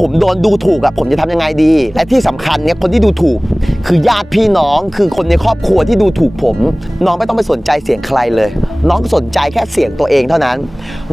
ผมโดนดูถูกอะผมจะทำยังไงดี และที่สำคัญเนี่ยคนที่ดูถูก คือญาติพี่น้องคือคนในครอบครัวที่ดูถูกผม น้องไม่ต้องไปสนใจเสียงใครเลย น้องสนใจแค่เสียงตัวเองเท่านั้น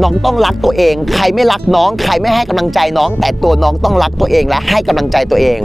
น้องต้องรักตัวเอง ใครไม่รักน้อง ใครไม่ให้กำลังใจน้อง แต่ตัวน้องต้องรักตัวเองและให้กำลังใจตัวเอง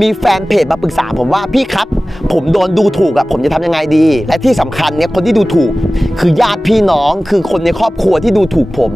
มีแฟนเพจมาปรึกษาผมว่าพี่ครับ ผมโดนดูถูกอะผมจะทำยังไงดี และที่สำคัญเนี่ยคนที่ดูถูก คือญาติพี่น้องคือคนในครอบครัวที่ดูถูกผม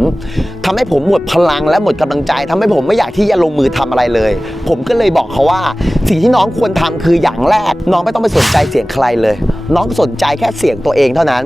ทำให้ผมหมดพลังและหมดกำลังใจทำให้ผมไม่อยากที่จะลงมือทำอะไรเลย ผมก็เลยบอกเขาว่า สิ่งที่น้องควรทำคืออย่างแรก น้องไม่ต้องไปสนใจเสียงใครเลย น้องสนใจแค่เสียงตัวเองเท่านั้น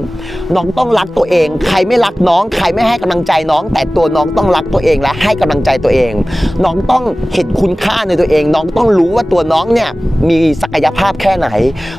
น้องต้องรักตัวเอง ใครไม่รักน้อง ใครไม่ให้กำลังใจน้อง แต่ตัวน้องต้องรักตัวเองและให้กำลังใจตัวเอง น้องต้องเห็นคุณค่าในตัวเอง น้องต้องรู้ว่าตัวน้องเนี่ยมีศักยภาพแค่ไหน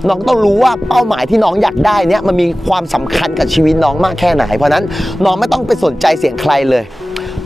น้องต้องรู้ว่าเป้าหมายที่น้องอยากได้เนี่ยมันมีความสำคัญกับชีวิตน้องมากแค่ไหน เพราะนั้นน้องไม่ต้องไปสนใจเสียงใครเลย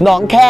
น้องแค่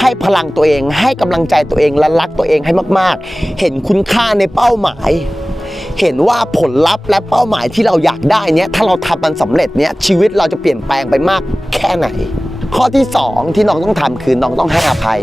ให้พลังตัวเอง ให้กำลังใจตัวเองและรักตัวเองให้มาก ๆ เห็นคุณค่าในเป้าหมายเห็นว่าผลลัพธ์และเป้าหมายที่เราอยากได้เนี่ยถ้าเราทำมันสำเร็จเนี่ยชีวิตเราจะเปลี่ยนแปลงไปมากแค่ไหน ข้อที่ 2 ที่น้องต้องทำคือน้องต้องให้อภัย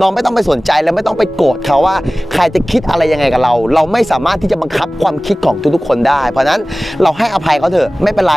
น้องไม่ต้องไปสนใจและไม่ต้องไปโกรธเขาว่า ใครจะคิดอะไรยังไงกับเรา เราไม่สามารถที่จะบังคับความคิดของทุกๆคนได้ เพราะฉะนั้นเราให้อภัยเขาเถอะไม่เป็นไร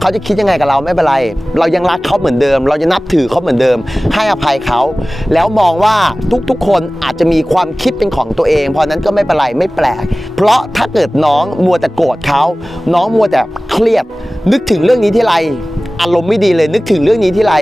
เขาจะคิดยังไงกับเราไม่เป็นไร เรายังรักเขาเหมือนเดิม เราจะนับถือเขาเหมือนเดิม ให้อภัยเขา แล้วมองว่าทุกๆ คนอาจจะมีความคิดเป็นของตัวเอง เพราะฉะนั้นก็ไม่เป็นไรไม่แปลก เพราะถ้าเกิดน้องมัวแต่โกรธเขาน้องมัวแต่เครียด นึกถึงเรื่องนี้ที่ไร อารมณ์ไม่ดีเลยนึกถึงเรื่องนี้ที่ไร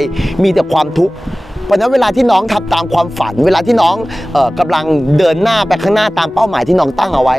มีแต่ความทุกข์เพราะฉะนั้นเวลาที่น้องทำตามความฝัน เวลาที่น้องเออกำลังเดินหน้าไปข้างหน้าตามเป้าหมายที่น้องตั้งเอาไว้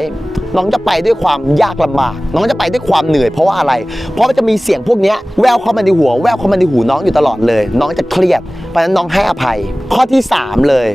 น้องจะไปด้วยความยากลำบาก น้องจะไปด้วยความเหนื่อยเพราะว่าอะไร เพราะมันจะมีเสียงพวกนี้แววเข้ามาในหัว แววเข้ามาในหูน้องอยู่ตลอดเลย น้องจะเครียด เพราะฉะนั้นน้องให้อภัย ข้อที่สามเลย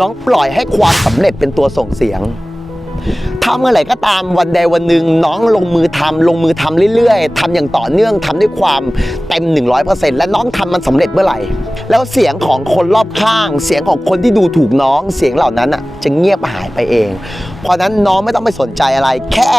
น้องปล่อยให้ความสำเร็จเป็นตัวส่งเสียง ทำเมื่อไหร่ก็ตามวันใดวันหนึ่งน้องลงมือทำลงมือทำเรื่อยๆทำอย่างต่อเนื่องทำด้วยความเต็ม 100%และน้องทำมันสำเร็จเมื่อไหร่ แล้วเสียงของคนรอบข้าง เสียงของคนที่ดูถูกน้องเสียงเหล่านั้นอะจะเงียบหายไปเอง เพราะฉะนั้นน้องไม่ต้องไปสนใจอะไร แค่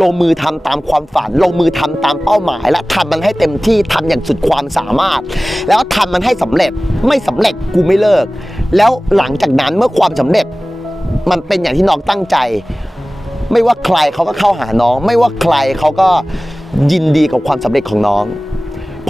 ลงมือทำตามความฝัน ลงมือทำตามเป้าหมาย และทำมันให้เต็มที่ทำอย่างสุดความสามารถ แล้วทำมันให้สำเร็จไม่สำเร็จกูไม่เลิก แล้วหลังจากนั้นเมื่อความสำเร็จ มันเป็นอย่างที่น้องตั้งใจ ไม่ว่าใครเขาก็เข้าหาน้อง ไม่ว่าใครเขาก็ยินดีกับความสำเร็จของน้อง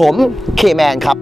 ผมเคแมนครับ